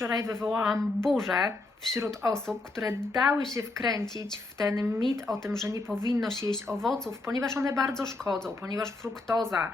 wczoraj wywołałam burzę wśród osób, które dały się wkręcić w ten mit o tym, że nie powinno się jeść owoców, ponieważ one bardzo szkodzą, ponieważ fruktoza.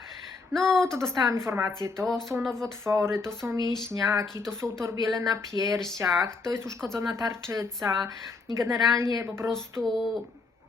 No, to dostałam informację, to są nowotwory, to są mięśniaki, to są torbiele na piersiach, to jest uszkodzona tarczyca i generalnie po prostu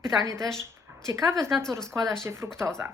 pytanie też, ciekawe na co rozkłada się fruktoza.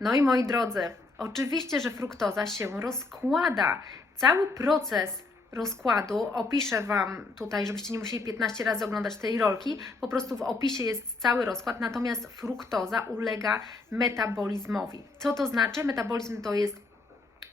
No i moi drodzy, oczywiście, że fruktoza się rozkłada. Cały proces rozkładu opiszę Wam tutaj, żebyście nie musieli 15 razy oglądać tej rolki. Po prostu w opisie jest cały rozkład, natomiast fruktoza ulega metabolizmowi. Co to znaczy? Metabolizm to jest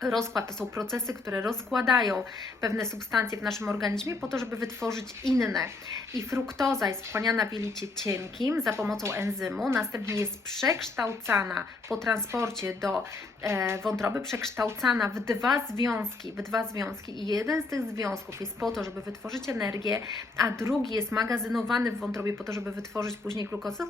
Rozkład to są procesy, które rozkładają pewne substancje w naszym organizmie po to, żeby wytworzyć inne. I fruktoza jest wchłaniana w jelicie cienkim za pomocą enzymu, następnie jest przekształcana po transporcie do e, wątroby, przekształcana w dwa związki, w dwa związki i jeden z tych związków jest po to, żeby wytworzyć energię, a drugi jest magazynowany w wątrobie po to, żeby wytworzyć później glukozę, z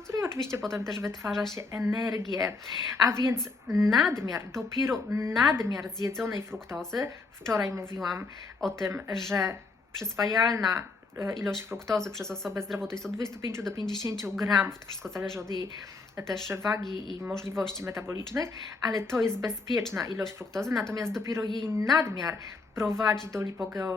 której oczywiście potem też wytwarza się energię. A więc nadmiar, dopiero nadmiar zjedzonej fruktozy, wczoraj mówiłam o tym, że przyswajalna e, ilość fruktozy przez osobę zdrową to jest od 25 do 50 gramów, to wszystko zależy od jej też wagi i możliwości metabolicznych, ale to jest bezpieczna ilość fruktozy, natomiast dopiero jej nadmiar prowadzi do e,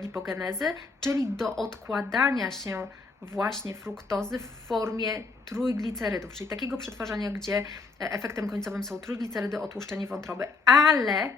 lipogenezy, czyli do odkładania się właśnie fruktozy w formie trójglicerydów, czyli takiego przetwarzania, gdzie e, efektem końcowym są trójglicerydy, otłuszczenie wątroby, ale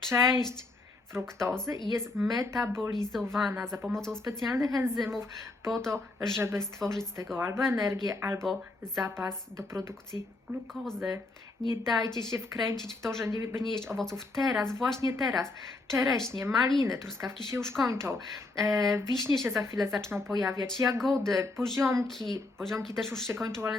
część fruktozy jest metabolizowana za pomocą specjalnych enzymów po to, żeby stworzyć z tego albo energię, albo zapas do produkcji glukozy. Nie dajcie się wkręcić w to, że nie, nie jeść owoców teraz, właśnie teraz. Czereśnie, maliny, truskawki się już kończą, e, wiśnie się za chwilę zaczną pojawiać, jagody, poziomki, poziomki też już się kończą, ale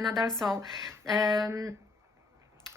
nadal są. Em,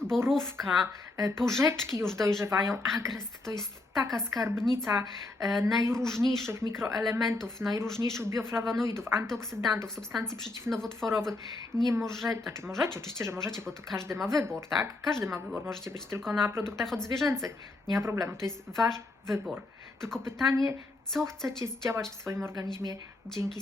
borówka, e, porzeczki już dojrzewają. Agrest to jest taka skarbnica e, najróżniejszych mikroelementów, najróżniejszych bioflawonoidów, antyoksydantów, substancji przeciwnowotworowych. Nie możecie, znaczy możecie, oczywiście, że możecie, bo to każdy ma wybór, tak? Każdy ma wybór. Możecie być tylko na produktach odzwierzęcych. Nie ma problemu, to jest Wasz wybór. Tylko pytanie, co chcecie zdziałać w swoim organizmie dzięki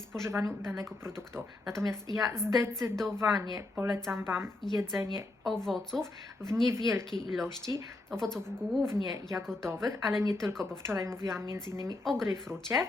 spożywaniu danego produktu. Natomiast ja zdecydowanie polecam Wam jedzenie owoców w niewielkiej ilości, owoców głównie jagodowych, ale nie tylko, bo wczoraj mówiłam m.in. o gryfrucie.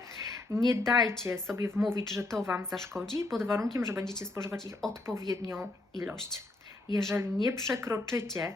Nie dajcie sobie wmówić, że to Wam zaszkodzi, pod warunkiem, że będziecie spożywać ich odpowiednią ilość. Jeżeli nie przekroczycie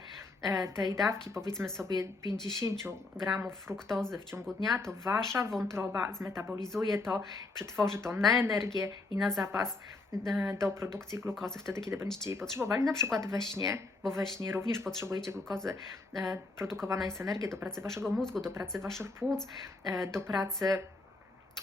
tej dawki, powiedzmy sobie 50 gramów fruktozy w ciągu dnia, to Wasza wątroba zmetabolizuje to, przetworzy to na energię i na zapas e, do produkcji glukozy wtedy, kiedy będziecie jej potrzebowali, na przykład we śnie, bo we śnie również potrzebujecie glukozy. E, Produkowana jest energia do pracy Waszego mózgu, do pracy Waszych płuc, e, do pracy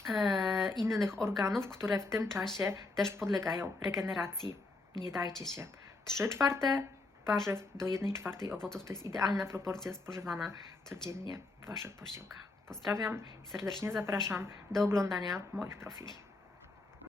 e, innych organów, które w tym czasie też podlegają regeneracji. Nie dajcie się. 3 czwarte warzyw do 1 czwartej owoców to jest idealna proporcja spożywana codziennie w Waszych posiłkach. Pozdrawiam i serdecznie zapraszam do oglądania moich profili.